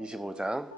25장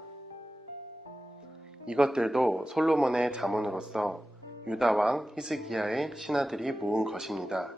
이것들도 솔로몬의 자문으로서 유다 왕 히스기야의 신하들이 모은 것입니다.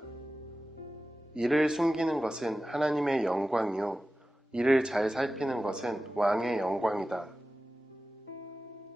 이를 숨기는 것은 하나님의 영광이요 이를 잘 살피는 것은 왕의 영광이다.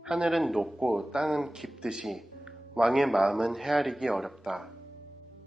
하늘은 높고 땅은 깊듯이 왕의 마음은 헤아리기 어렵다.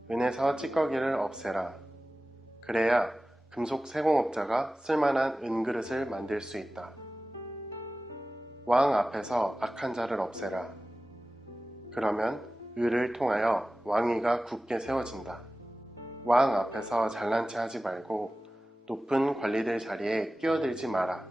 은에서 찌꺼기를 없애라. 그래야 금속 세공업자가 쓸만한 은그릇을 만들 수 있다. 왕 앞에서 악한 자를 없애라. 그러면 의를 통하여 왕위가 굳게 세워진다. 왕 앞에서 잘난 체 하지 말고 높은 관리들 자리에 끼어들지 마라.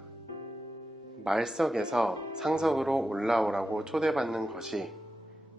말석에서 상석으로 올라오라고 초대받는 것이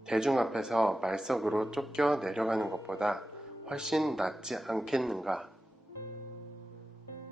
대중 앞에서 말석으로 쫓겨 내려가는 것보다 훨씬 낫지 않겠는가?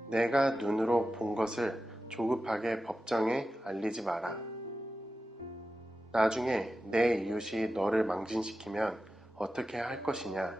내가 눈으로 본 것을 조급하게 법정에 알리지 마라. 나중에 내 이웃이 너를 망신시키면 어떻게 할 것이냐?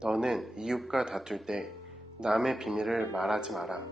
너는 이웃과 다툴 때 남의 비밀을 말하지 마라.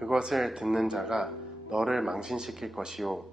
그것을 듣는 자가 너를 망신시킬 것이요.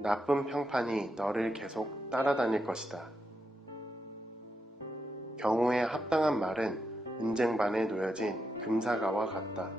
나쁜 평판이 너를 계속 따라다닐 것이다. 경우에 합당한 말은 은쟁반에 놓여진 금사가와 같다.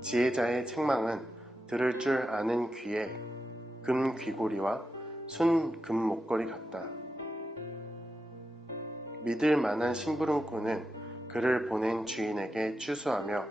지혜자의 책망은 들을 줄 아는 귀에 금 귀고리와 순 금 목걸이 같다. 믿을 만한 심부름꾼은 그를 보낸 주인에게 추수하며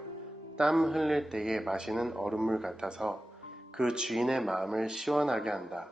땀 흘릴 때에 마시는 얼음물 같아서 그 주인의 마음을 시원하게 한다.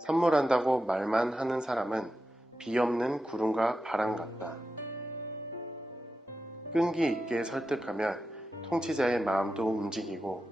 선물한다고 말만 하는 사람은 비 없는 구름과 바람 같다. 끈기 있게 설득하면 통치자의 마음도 움직이고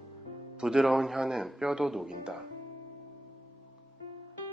부드러운 혀는 뼈도 녹인다.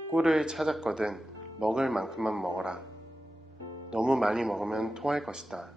꿀을 찾았거든 먹을 만큼만 먹어라. 너무 많이 먹으면 토할 것이다.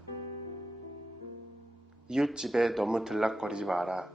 이웃집에 너무 들락거리지 마라.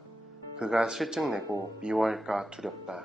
그가 실증내고 미워할까 두렵다.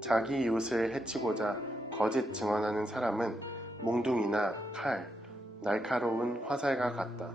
자기 이웃을 해치고자 거짓 증언하는 사람은 몽둥이나 칼, 날카로운 화살과 같다.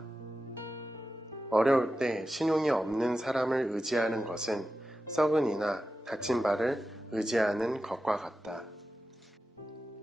어려울 때 신용이 없는 사람을 의지하는 것은 썩은 이나 다친 발을 의지하는 것과 같다.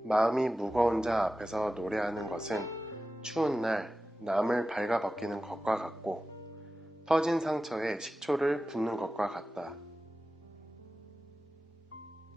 마음이 무거운 자 앞에서 노래하는 것은 추운 날 남을 발가벗기는 것과 같고 터진 상처에 식초를 붓는 것과 같다.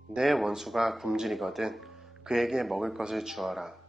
내 원수가 굶주리거든 그에게 먹을 것을 주어라.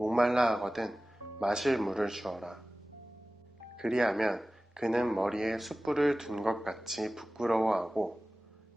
목말라 하거든 마실 물을 주어라. 그리하면 그는 머리에 숯불을 둔 것 같이 부끄러워하고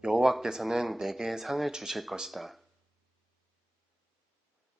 여호와께서는 내게 상을 주실 것이다.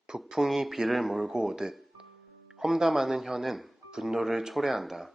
북풍이 비를 몰고 오듯 험담하는 혀는 분노를 초래한다.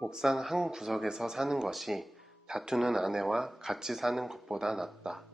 옥상 한 구석에서 사는 것이 다투는 아내와 같이 사는 것보다 낫다.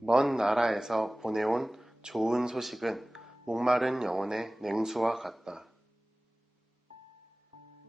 먼 나라에서 보내온 좋은 소식은 목마른 영혼의 냉수와 같다.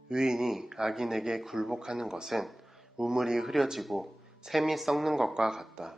의인이 악인에게 굴복하는 것은 우물이 흐려지고 샘이 썩는 것과 같다.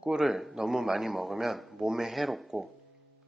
꿀을 너무 많이 먹으면 몸에 해롭고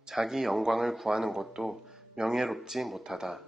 자기 영광을 구하는 것도 명예롭지 못하다.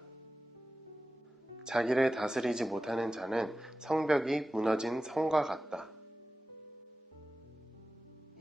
자기를 다스리지 못하는 자는 성벽이 무너진 성과 같다.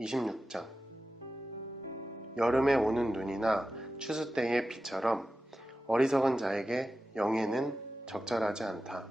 26장 여름에 오는 눈이나 추수 때의 비처럼 어리석은 자에게 영예는 적절하지 않다.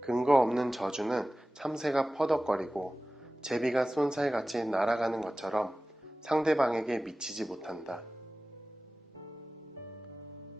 근거 없는 저주는 참새가 퍼덕거리고 제비가 쏜살같이 날아가는 것처럼 상대방에게 미치지 못한다.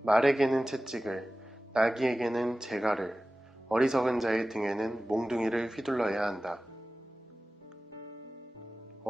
말에게는 채찍을, 나귀에게는 재갈을, 어리석은 자의 등에는 몽둥이를 휘둘러야 한다.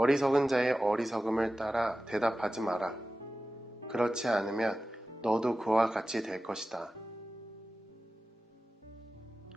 어리석은 자의 어리석음을 따라 대답하지 마라. 그렇지 않으면 너도 그와 같이 될 것이다.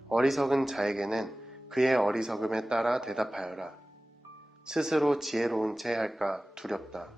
어리석은 자에게는 그의 어리석음에 따라 대답하여라. 스스로 지혜로운 채 할까 두렵다.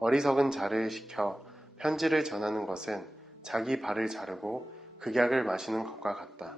어리석은 자를 시켜 편지를 전하는 것은 자기 발을 자르고 극약을 마시는 것과 같다.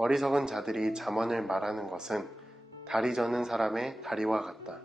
어리석은 자들이 잠언을 말하는 것은 다리 저는 사람의 다리와 같다.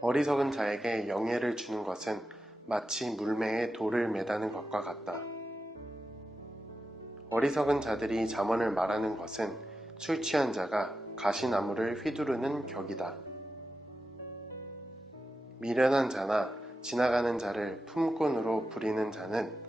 어리석은 자에게 영예를 주는 것은 마치 물매에 돌을 매다는 것과 같다. 어리석은 자들이 잠언을 말하는 것은 술 취한 자가 가시나무를 휘두르는 격이다. 미련한 자나 지나가는 자를 품꾼으로 부리는 자는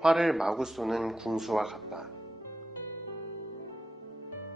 활을 마구 쏘는 궁수와 같다.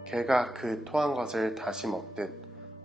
개가 그 토한 것을 다시 먹듯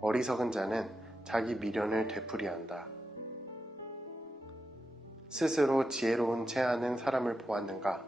어리석은 자는 자기 미련을 되풀이한다. 스스로 지혜로운 체하는 사람을 보았는가?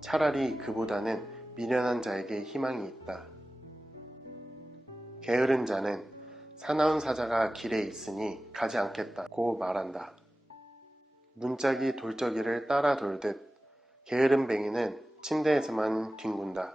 차라리 그보다는 미련한 자에게 희망이 있다. 게으른 자는 사나운 사자가 길에 있으니 가지 않겠다 고 말한다. 문짝이 돌적이를 따라 돌듯 게으른 뱅이는 침대에서만 뒹군다.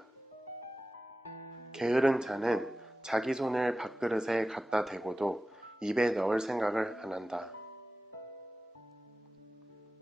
게으른 자는 자기 손을 밥그릇에 갖다 대고도 입에 넣을 생각을 안 한다.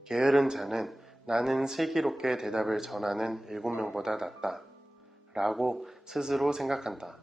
게으른 자는 나는 슬기롭게 대답을 전하는 일곱 명보다 낫다. 라고 스스로 생각한다.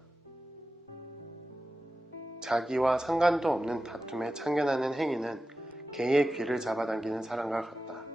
자기와 상관도 없는 다툼에 참견하는 행위는 개의 귀를 잡아당기는 사람과 같다.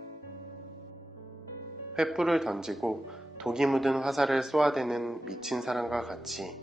횃불을 던지고 독이 묻은 화살을 쏘아대는 미친 사람과 같이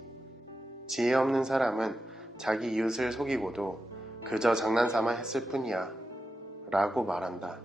지혜 없는 사람은 자기 이웃을 속이고도 그저 장난삼아 했을 뿐이야 라고 말한다.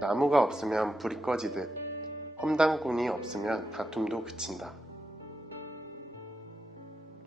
나무가 없으면 불이 꺼지듯 험담꾼이 없으면 다툼도 그친다.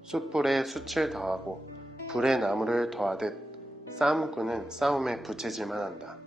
숯불에 숯을 더하고 불에 나무를 더하듯 싸움꾼은 싸움에 부채질만 한다.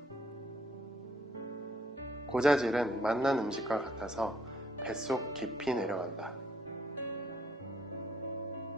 고자질은 맛난 음식과 같아서 뱃속 깊이 내려간다.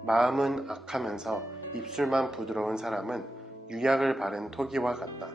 마음은 악하면서 입술만 부드러운 사람은 유약을 바른 토기와 같다.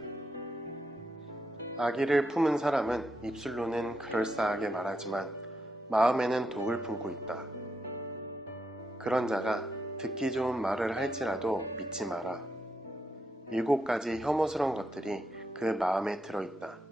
아기를 품은 사람은 입술로는 그럴싸하게 말하지만 마음에는 독을 품고 있다. 그런 자가 듣기 좋은 말을 할지라도 믿지 마라. 일곱 가지 혐오스러운 것들이 그 마음에 들어있다.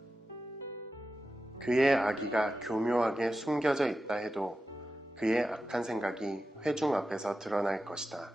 그의 아기가 교묘하게 숨겨져 있다 해도 그의 악한 생각이 회중 앞에서 드러날 것이다.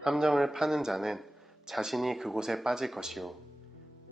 함정을 파는 자는 자신이 그곳에 빠질 것이요.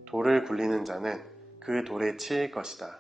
돌을 굴리는 자는 그 돌에 치일 것이다.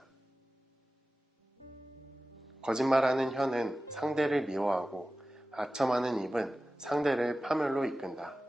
거짓말하는 혀는 상대를 미워하고 아첨하는 입은 상대를 파멸로 이끈다.